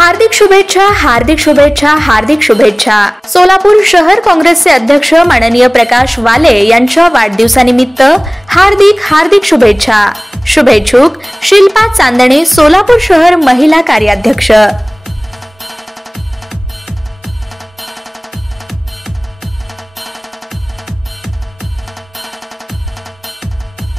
हार्दिक शुभेच्छा हार्दिक शुभेच्छा हार्दिक शुभेच्छा. सोलापूर शहर काँग्रेसचे अध्यक्ष माननीय प्रकाश वाले यांच्या वाढदिवसानिमित्त हार्दिक हार्दिक शुभेच्छा. शुभेच्छुक शिल्पा चांदणे सोलापूर शहर महिला कार्याध्यक्ष.